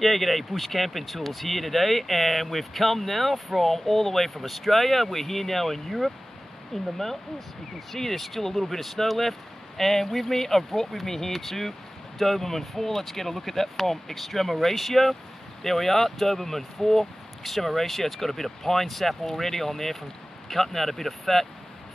Yeah, g'day, Bush Camping Tools here today, and we've come now from all the way from Australia. We're here now in Europe, in the mountains. You can see there's still a little bit of snow left, and with me, I've brought with me here too Dobermann 4. Let's get a look at that from Extrema Ratio. There we are, Dobermann 4, Extrema Ratio. It's got a bit of pine sap already on there from cutting out a bit of fat,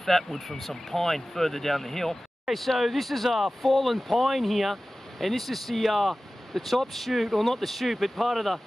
fat wood from some pine further down the hill. Okay, so this is a fallen pine here, and this is the uh, the top shoot, or not the shoot, but part of the,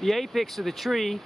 the apex of the tree.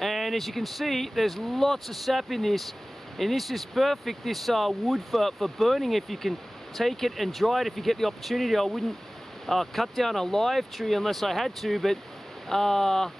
And as you can see, there's lots of sap in this. And this is perfect, this uh, wood for, for burning if you can take it and dry it if you get the opportunity. I wouldn't uh, cut down a live tree unless I had to, but uh,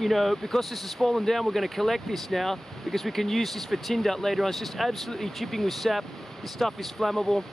you know, because this has fallen down, we're going to collect this now because we can use this for tinder later on. It's just absolutely dripping with sap. This stuff is flammable.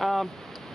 Um,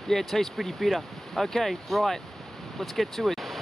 yeah, it tastes pretty bitter. Okay, right let's get to it.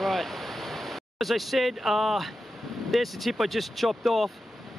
Right. As I said, uh, there's the tip I just chopped off.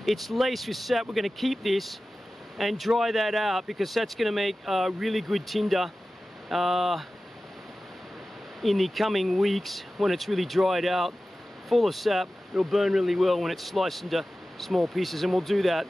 It's laced with sap. We're going to keep this and dry that out because that's going to make uh, really good tinder uh, in the coming weeks when it's really dried out. Full of sap. It'll burn really well when it's sliced into small pieces and we'll do that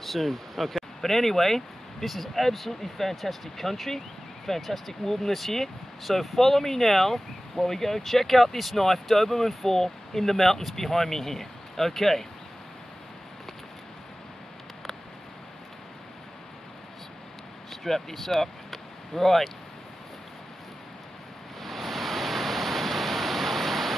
soon. Okay. But anyway, this is absolutely fantastic country. Fantastic wilderness here. So follow me now while we go check out this knife, Dobermann 4, in the mountains behind me here. Okay. Strap this up. Right.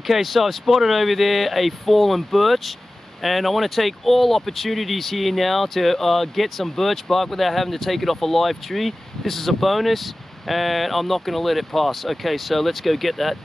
Okay, so I've spotted over there a fallen birch and I want to take all opportunities here now to uh, get some birch bark without having to take it off a live tree. This is a bonus and I'm not going to let it pass. Okay, so let's go get that.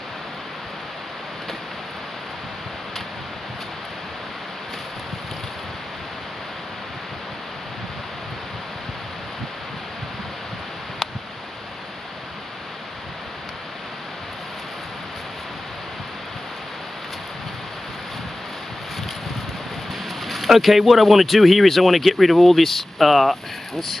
Okay, what I want to do here is I want to get rid of all this, uh, let's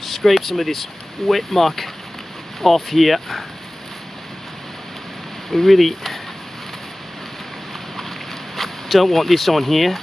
scrape some of this wet muck off here. We really don't want this on here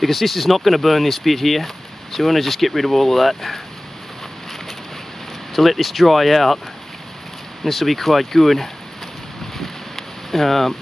because this is not going to burn this bit here. So we want to just get rid of all of that to let this dry out. This will be quite good. Um,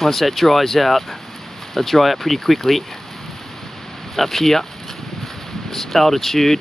once that dries out, they'll dry out pretty quickly. Up here, it's altitude,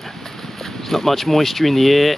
there's not much moisture in the air.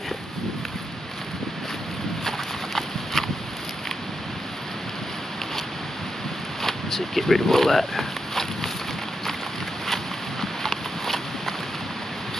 So get rid of all that.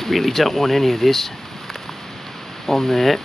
Really don't want any of this on there.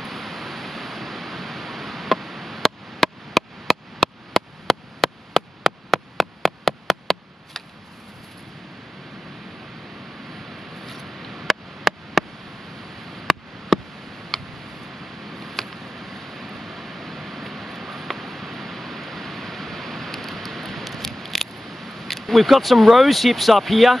We've got some rose hips up here.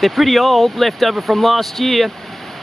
They're pretty old, left over from last year,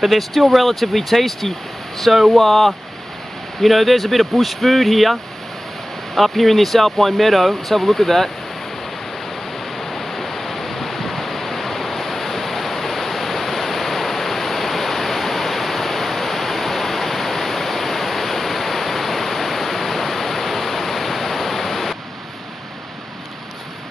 but they're still relatively tasty. So, uh, you know, there's a bit of bush food here, up here in this alpine meadow. Let's have a look at that.